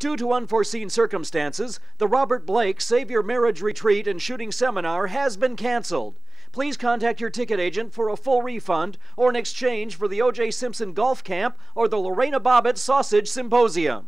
Due to unforeseen circumstances, the Robert Blake Save Your Marriage Retreat and Shooting Seminar has been canceled. Please contact your ticket agent for a full refund or an exchange for the O.J. Simpson Golf Camp or the Lorena Bobbitt Sausage Symposium.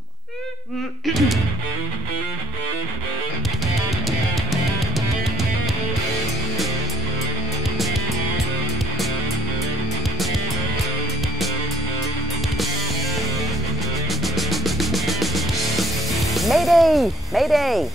Mayday! Mayday!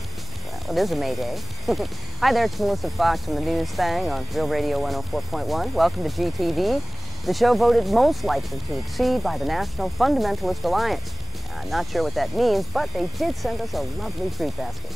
Well, it is a Mayday. Hi there, it's Melissa Foxx from the News Thing on Real Radio 104.1. Welcome to GTV, the show voted most likely to exceed by the National Fundamentalist Alliance. I'm not sure what that means, but they did send us a lovely fruit basket.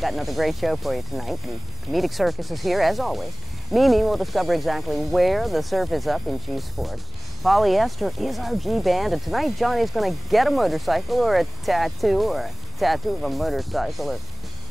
Got another great show for you tonight. The comedic circus is here, as always. Mimi will discover exactly where the surf is up in G Sports. Polly Esther is our G band, and tonight Johnny's going to get a motorcycle or a tattoo or a tattoo of a motorcycle or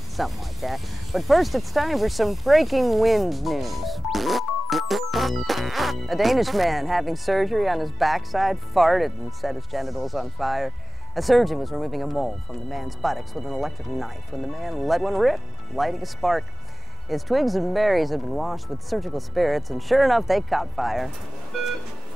something like that. But first, it's time for some breaking wind news. A Danish man having surgery on his backside farted and set his genitals on fire. A surgeon was removing a mole from the man's buttocks with an electric knife when the man let one rip, lighting a spark. His twigs and berries had been washed with surgical spirits, and sure enough, they caught fire.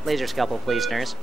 Laser scalpel, please, nurse.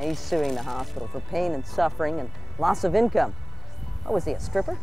He's suing the hospital for pain and suffering and loss of income. Oh, was he a stripper?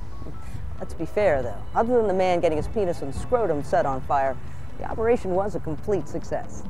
Let's be fair, though. Other than the man getting his penis and scrotum set on fire, the operation was a complete success.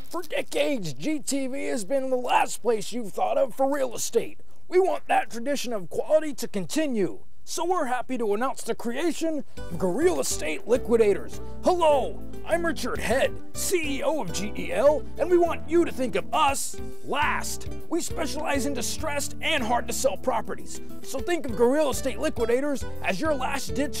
For decades, GTV has been the last place you've thought of for real estate. We want that tradition of quality to continue. So we're happy to announce the creation of Guerilla Estate Liquidators. Hello, I'm Richard Head, CEO of GEL, and we want you to think of us last. We specialize in distressed and hard to sell properties. So think of Guerilla Estate Liquidators as your last ditch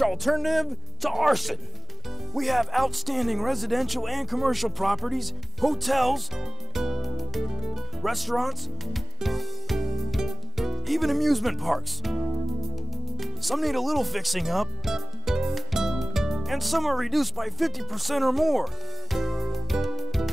alternative to arson. We have outstanding residential and commercial properties, hotels, restaurants, even amusement parks. Some need a little fixing up, and some are reduced by 50% or more.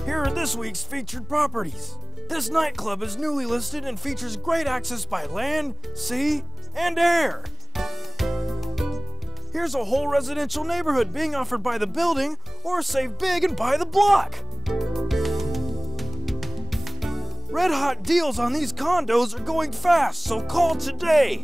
Here are this week's featured properties. This nightclub is newly listed and features great access by land, sea, and air. Here's a whole residential neighborhood being offered by the building, or save big and buy the block. Red hot deals on these condos are going fast, so call today.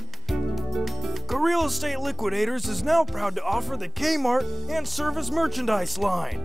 Real Estate Liquidators is now proud to offer the Kmart and Service merchandise line.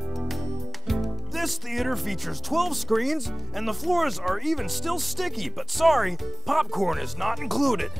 This theater features 12 screens, and the floors are even still sticky, but sorry, popcorn is not included.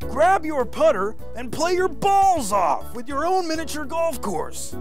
Grab your putter and play your balls off with your own miniature golf course.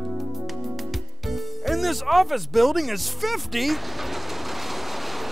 And this office building is 50.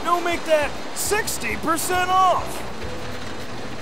No, make that 60% off.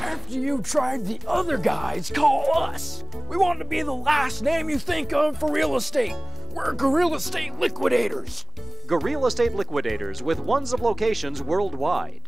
After you've tried the other guys, call us. We want to be the last name you think of for real estate. We're Guerilla Estate Liquidators. Guerilla Estate Liquidators with ones of locations worldwide.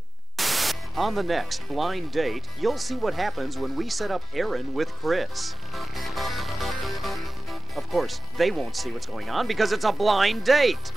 On the next blind date, you'll see what happens when we set up Aaron with Chris. Of course, they won't see what's going on because it's a blind date.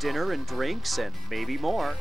Dinner and drinks and maybe more.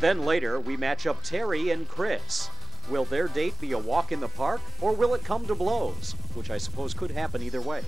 Then later, we match up Terry and Chris. Will their date be a walk in the park, or will it come to blows? Which I suppose could happen either way.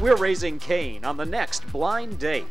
We're raising Cain on the next blind date.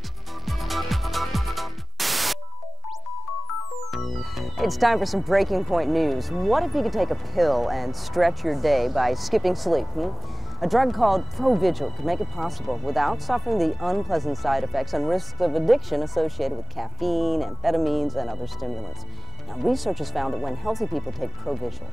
It's time for some breaking point news. What if you could take a pill and stretch your day by skipping sleep? Hmm? A drug called Provigil could make it possible without suffering the unpleasant side effects and risks of addiction associated with caffeine, amphetamines, and other stimulants. Now, researchers found that when healthy people take Provigil,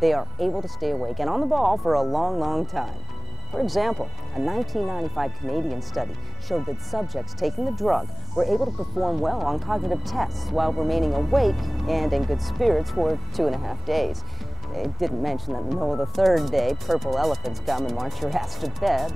they are able to stay awake and on the ball for a long, long time. For example, a 1995 Canadian study showed that subjects taking the drug were able to perform well on cognitive tests while remaining awake and in good spirits for two and a half days. They didn't mention that no, the third day, purple elephants come and march your ass to bed.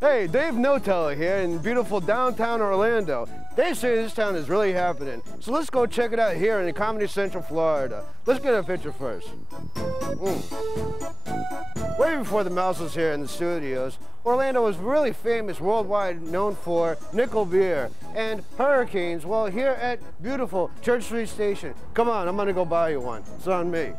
Hey, Dave Notello here in beautiful downtown Orlando. They say this town is really happening, so let's go check it out here in Comedy Central, Florida. Let's get a picture first. Mm. Way before the mouse was here in the studios, Orlando was really famous worldwide, known for nickel beer and hurricanes. Well, here at beautiful Church Street Station, come on, I'm gonna go buy you one. It's on me.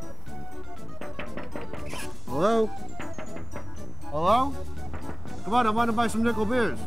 Hello? Hello? Come on, I want to buy some nickel beers.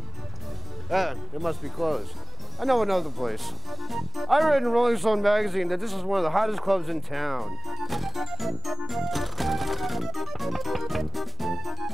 Ah, it must be closed. I know another place. I read in Rolling Stone magazine that this is one of the hottest clubs in town.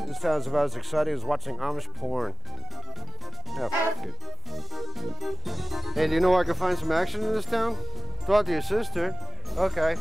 This sounds about as exciting as watching Amish porn. Yeah, it. Hey, do you know where I can find some action in this town? Talk to your sister. Okay.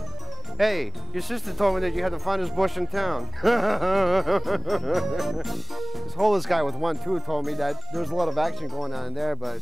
Hey, your sister told me that you had the finest bush in town. this homeless guy with one tooth told me that there's a lot of action going on in there, but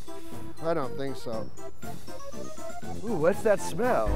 I don't think so. Ooh, what's that smell?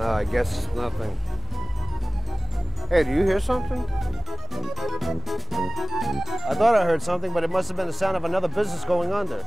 Oh, I guess it's nothing. Hey, do you hear something? I thought I heard something, but it must have been the sound of another business going under.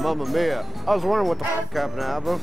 Mamma mia. I was wondering what the fuck happened to Abba.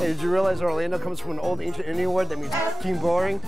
Did you realize Orlando comes from an old ancient Indian word that means fucking boring?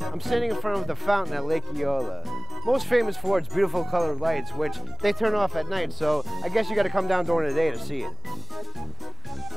I'm standing in front of the fountain at Lake Eola. Most famous for its beautiful colored lights, which they turn off at night, so I guess you gotta come down during the day to see it.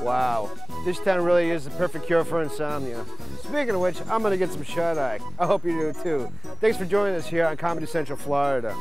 Wow, this town really is the perfect cure for insomnia. Speaking of which, I'm gonna get some shut-eye. I hope you do too. Thanks for joining us here on Comedy Central Florida.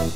Uh,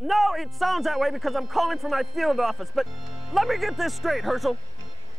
no, it sounds that way because I'm calling from my field office, but let me get this straight, Herschel.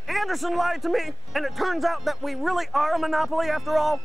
Anderson lied to me, and it turns out that we really are a monopoly after all.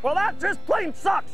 Well, that just plain sucks.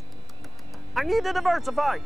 I need to diversify.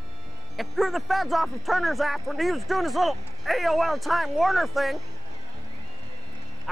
It threw the feds off of Turner's app when he was doing his little AOL Time Warner thing.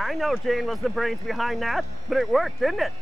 I know Jane was the brains behind that, but it worked, didn't it?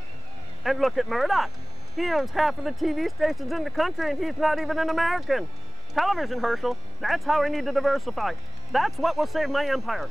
And look at Murdoch. He owns half of the TV stations in the country and he's not even an American. Television, Herschel, that's how I need to diversify. That's what will save my empire.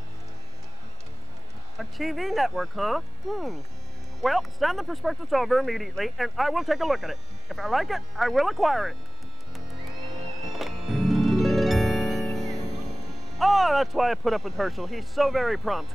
A TV network, huh? Hmm. Well, send the prospectus over immediately and I will take a look at it. If I like it, I will acquire it. Oh, that's why I put up with Herschel. He's so very prompt.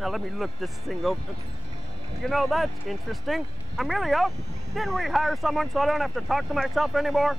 Now let me look this thing over. You know, that's interesting. I'm really out. Didn't we hire someone so I don't have to talk to myself anymore?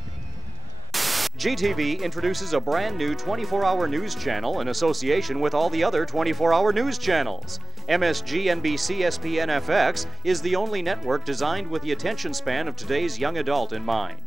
GTV introduces a brand new 24 hour news channel in association with all the other 24 hour news channels. MSG NBC SPN FX is the only network designed with the attention span of today's young adult in mind.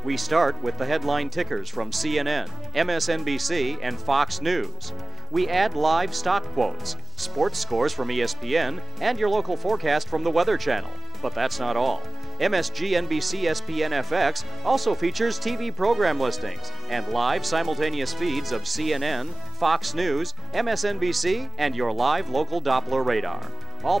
We start with the headline tickers from CNN, MSNBC, and Fox News. We add live stock quotes, sports scores from ESPN, and your local forecast from the Weather Channel. But that's not all. MSG NBC SPN FX also features TV program listings and live simultaneous feeds of CNN, Fox News, MSNBC, and your live local Doppler radar. All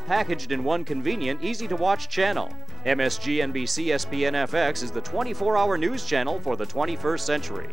packaged in one convenient, easy to watch channel. MSG NBC SPN FX is the 24 hour news channel for the 21st century.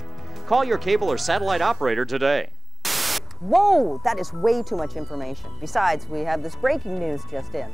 Call your cable or satellite operator today. Whoa, that is way too much information. Besides, we have this breaking news just in.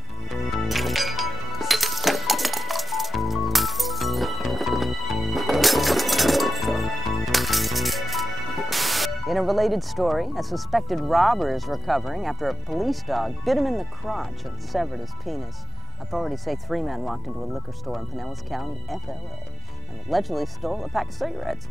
In a related story, a suspected robber is recovering after a police dog bit him in the crotch and severed his penis. Authorities say three men walked into a liquor store in Pinellas County, FLA, and allegedly stole a pack of cigarettes.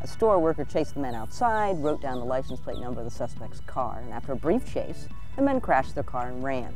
A store worker chased the men outside, wrote down the license plate number of the suspect's car, and after a brief chase, the men crashed their car and ran.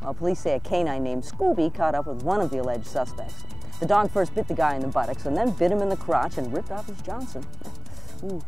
While police say a canine named Scooby caught up with one of the alleged suspects. The dog first bit the guy in the buttocks and then bit him in the crotch and ripped off his Johnson. Ooh.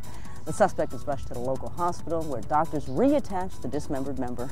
The suspect was rushed to the local hospital where doctors reattached the dismembered member.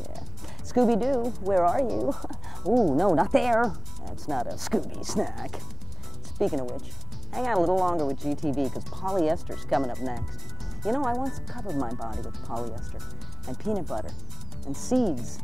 Yeah. Scooby Doo, where are you? Ooh, no, not there. That's not a Scooby snack. Speaking of which, hang out a little longer with GTV because Polly Esther's coming up next. You know, I once covered my body with polyester and peanut butter and seeds,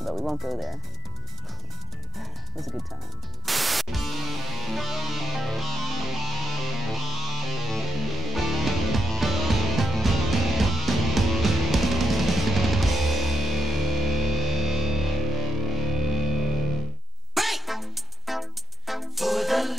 but we won't go there. it was a good time.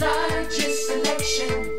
largest selection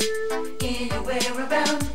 anywhere around.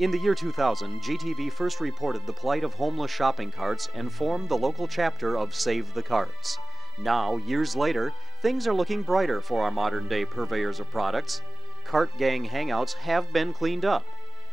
In the year 2000, GTV first reported the plight of homeless shopping carts and formed the local chapter of Save the Carts. Now, years later, things are looking brighter for our modern day purveyors of products. Cart gang hangouts have been cleaned up.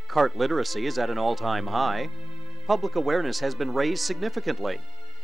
Cart literacy is at an all time high. Public awareness has been raised significantly.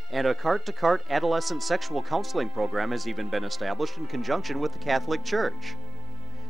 And a cart to cart adolescent sexual counseling program has even been established in conjunction with the Catholic Church.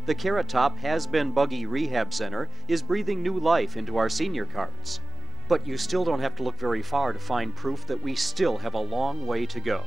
The Carrot Top Has Been Buggy Rehab Center is breathing new life into our senior carts. But you still don't have to look very far to find proof that we still have a long way to go.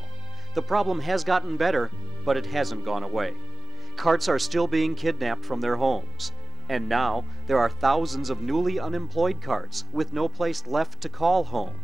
The problem has gotten better, but it hasn't gone away. Carts are still being kidnapped from their homes. And now there are thousands of newly unemployed carts with no place left to call home.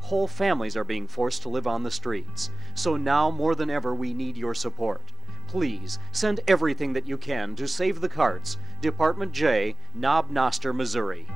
Whole families are being forced to live on the streets. So now more than ever, we need your support. Please send everything that you can to Save the Carts, Department J, Knob Noster, Missouri.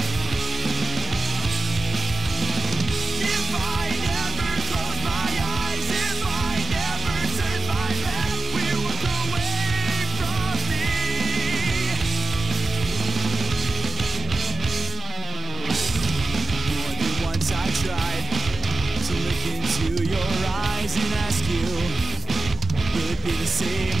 Be the same?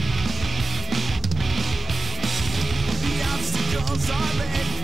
The obstacles are laid,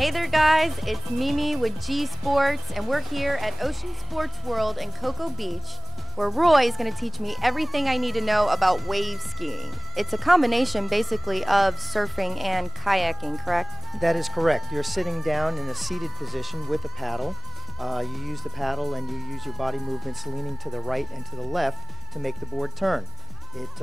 Hey there, guys. It's Mimi with G Sports, and we're here at Ocean Sports World in Cocoa Beach, where Roy is going to teach me everything I need to know about wave skiing. It's a combination, basically, of surfing and kayaking, correct? That is correct. You're sitting down in a seated position with a paddle. Uh, you use the paddle and you use your body movements leaning to the right and to the left to make the board turn. It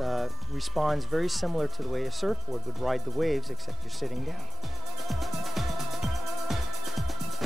uh, responds very similar to the way a surfboard would ride the waves, except you're sitting down.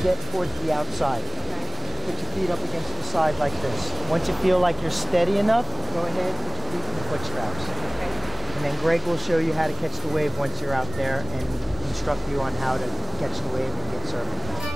Get towards the outside. Put your feet up against the side like this. Once you feel like you're steady enough, go ahead, put your feet in the foot straps. And then Greg will show you how to catch the wave once you're out there and instruct you on how to catch the wave and get surfing.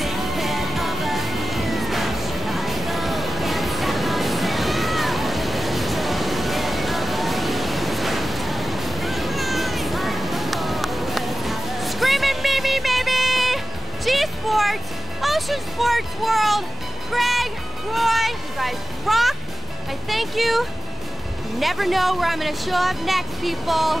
I'm gonna show up next, people.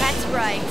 That's right.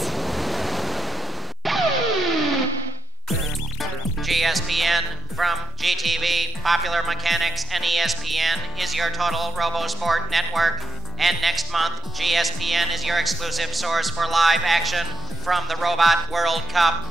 GSPN from GTV, Popular Mechanics, and ESPN is your total RoboSport network. And next month, GSPN is your exclusive source for live action from the Robot World Cup.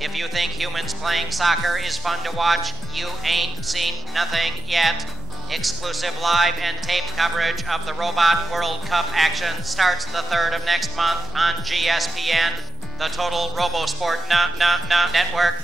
If you think humans playing soccer is fun to watch, you ain't seen nothing yet. Exclusive live and taped coverage of the Robot World Cup action starts the 3rd of next month on GSPN, the total RoboSport na na na network.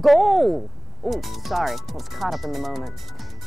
Goal! Ooh, sorry, I was caught up in the moment.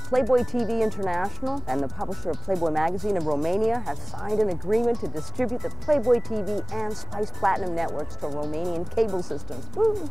Playboy TV International and the publisher of Playboy magazine in Romania have signed an agreement to distribute the Playboy TV and Spice Platinum networks to Romanian cable systems. Woo!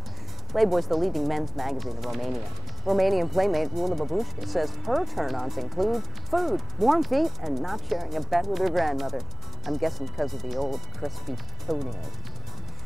Playboy's the leading men's magazine in Romania. Romanian playmate Rula Babushka says her turn-ons include food, warm feet, and not sharing a bed with her grandmother. I'm guessing because of the old crispy toenails.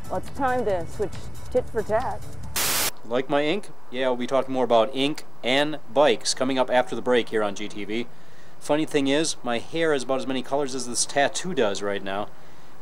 Well, it's time to switch tit for tat. Like my ink? Yeah, we'll be talking more about ink and bikes coming up after the break here on GTV. Funny thing is, my hair has about as many colors as this tattoo does right now.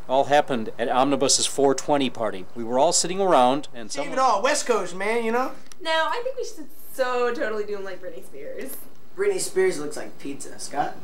All happened at Omnibus's 420 party. We were all sitting around, and Save someone. it all, West Coast, man, you know? No, I think we should so totally do him like Britney Spears. Britney Spears looks like pizza, Scott.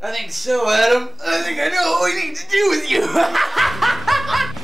I think so, Adam. I think I know what we need to do with you.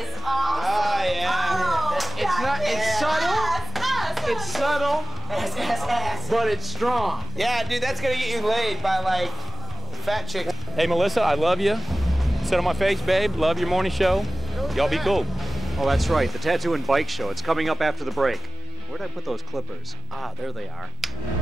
is awesome. Oh, yeah. It's not, it's subtle. It's subtle. But it's strong. Yeah, dude, that's gonna get you laid by like fat chick. Hey, Melissa, I love you. Sit on my face, babe. Love your morning show. Y'all be cool. Oh, that's right, the Tattoo and Bike Show. It's coming up after the break. Where'd I put those clippers? Ah, there they are.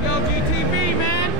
Yo, GTV, man.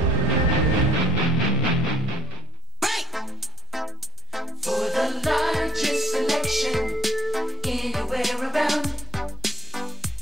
For the largest selection anywhere around.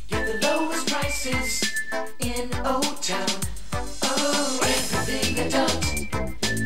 Get the lowest prices in O Town. Oh, everything adult,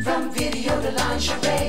from video to lingerie.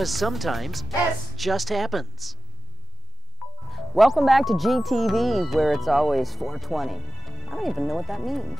Because sometimes S just happens. Welcome back to GTV, where it's always 420. I don't even know what that means.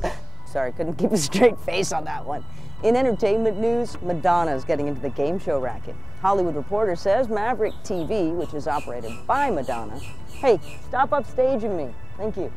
Sorry, couldn't keep a straight face on that one. In entertainment news, Madonna's getting into the game show racket. Hollywood Reporter says Maverick TV, which is operated by Madonna, hey, stop upstaging me. Thank you.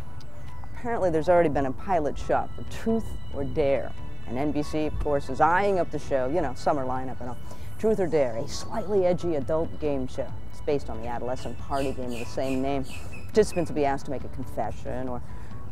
Apparently, there's already been a pilot shot for Truth or Dare. And NBC, of course, is eyeing up the show, you know, summer lineup and all. Truth or Dare, a slightly edgy adult game show. It's based on the adolescent party game of the same name. Participants will be asked to make a confession or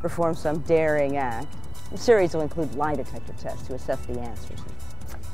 perform some daring act. The series will include lie detector tests to assess the answers.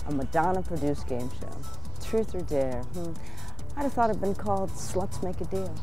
A Madonna-produced game show. Truth or Dare? Hmm. I'd have thought it'd been called Sluts Make a Deal.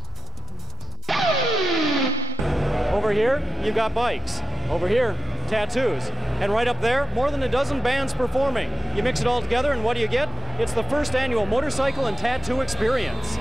Over here, you've got bikes. Over here, tattoos. And right up there, more than a dozen bands performing. You mix it all together, and what do you get? It's the first annual motorcycle and tattoo experience.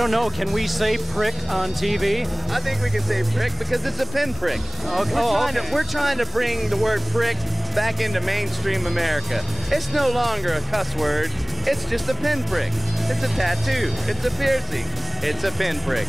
Don't know, can we say prick on TV? I think we can say prick because it's a pinprick. Okay. We're, Oh, trying okay. to, we're trying to bring the word prick back into mainstream America. It's no longer a cuss word. It's just a pinprick. It's a tattoo. It's a piercing. It's a pinprick.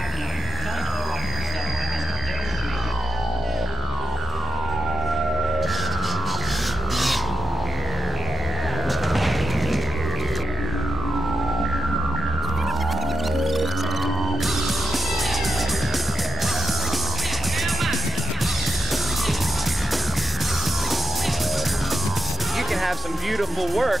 Beautiful work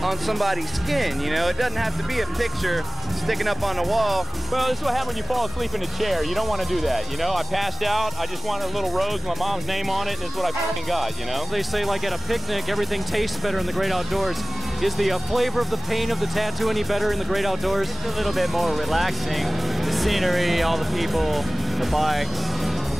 on somebody's skin. You know, it doesn't have to be a picture sticking up on a wall. Well, this is what happens when you fall asleep in a chair. You don't want to do that, you know? I passed out. I just wanted a little rose with my mom's name on it, and it's what I fucking got, you know? They say, like at a picnic, everything tastes better in the great outdoors. Is the uh, flavor of the pain of the tattoo any better in the great outdoors? a little bit more relaxing. The scenery, all the people, the bikes.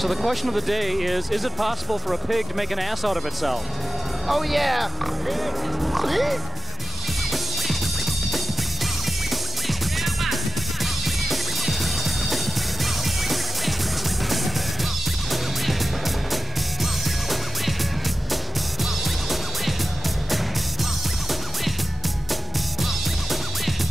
So the question of the day is, is it possible for a pig to make an ass out of itself? Oh yeah.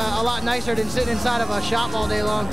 Uh, a lot nicer than sitting inside of a shop all day long.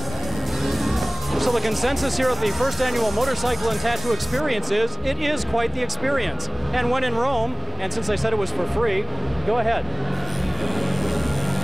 So the consensus here at the first annual motorcycle and tattoo experience is it is quite the experience. And when in Rome, and since I said it was for free, go ahead.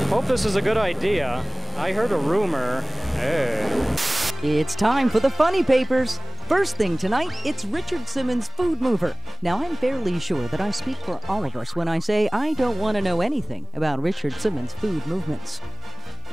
Hope this is a good idea. I heard a rumor. Hey. It's time for the funny papers. First thing tonight, it's Richard Simmons' Food Mover. Now, I'm fairly sure that I speak for all of us when I say I don't want to know anything about Richard Simmons' food movements.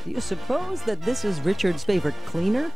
Do you suppose that this is Richard's favorite cleaner?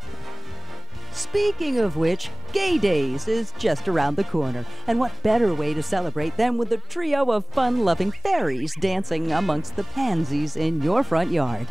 Speaking of which, Gay Days is just around the corner. And what better way to celebrate than with a trio of fun loving fairies dancing amongst the pansies in your front yard?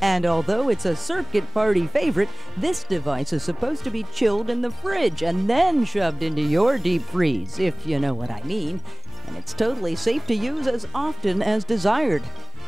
And although it's a circuit party favorite, this device is supposed to be chilled in the fridge and then shoved into your deep freeze, if you know what I mean. And it's totally safe to use as often as desired.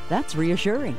That's reassuring.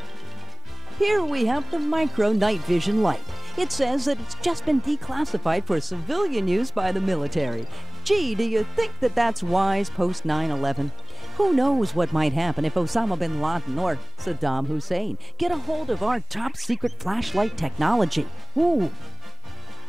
Here we have the Micro Night Vision Light. It says that it's just been declassified for civilian use by the military. Gee, do you think that that's wise post 9 11? Who knows what might happen if Osama bin Laden or Saddam Hussein get a hold of our top secret flashlight technology? Ooh.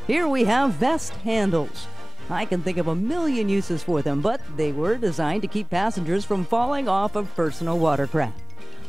Here we have vest handles. I can think of a million uses for them, but they were designed to keep passengers from falling off of personal watercraft.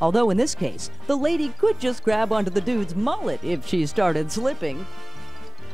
Although in this case, the lady could just grab onto the dude's mullet if she started slipping.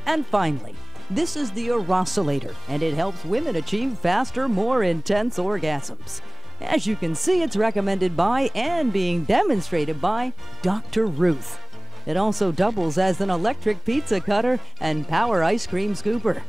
And finally, this is the Oscillator, and it helps women achieve faster, more intense orgasms. As you can see, it's recommended by and being demonstrated by Dr. Ruth. It also doubles as an electric pizza cutter and power ice cream scooper.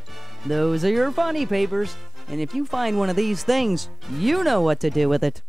Those are your funny papers, and if you find one of these things, you know what to do with it.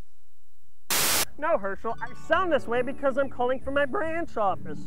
No, Herschel, I sound this way because I'm calling from my branch office.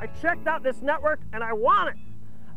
I checked out this network and I want it.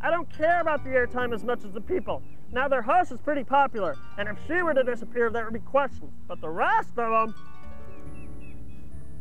I don't care about the airtime as much as the people. Now, their host is pretty popular, and if she were to disappear, there would be questions. But the rest of them.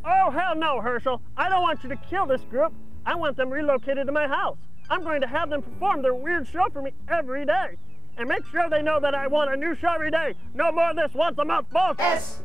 Oh, hell no, Herschel. I don't want you to kill this group. I want them relocated to my house. I'm going to have them perform their weird show for me every day. And make sure they know that I want a new show every day. No more of this once a month bullshit. Yes.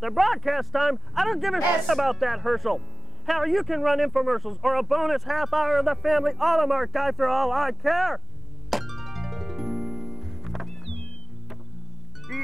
Their broadcast time, I don't give a shit about that, Herschel. Hell, you can run infomercials or a bonus half hour of the Family Automark guy for all I care.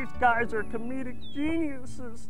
These guys are comedic geniuses.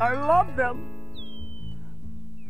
I love them.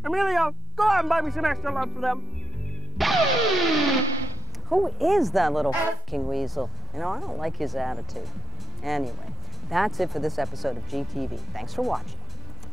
Emilio, go out and buy me some extra love for them. Who is that little fucking weasel? You know, I don't like his attitude. Anyway, that's it for this episode of GTV. Thanks for watching.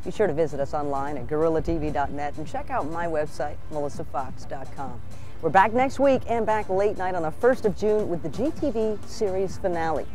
Be sure to visit us online at GuerillaTV.net and check out my website, MelissaFoxx.com. We're back next week and back late night on the 1st of June with the GTV series finale,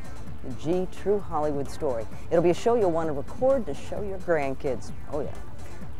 G True Hollywood Story. It'll be a show you'll want to record to show your grandkids. Oh, yeah.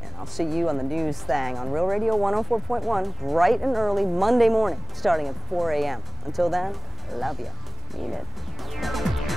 And I'll see you on the news thing on Real Radio 104.1 bright and early Monday morning, starting at 4 a.m. Until then, love you. Mean it.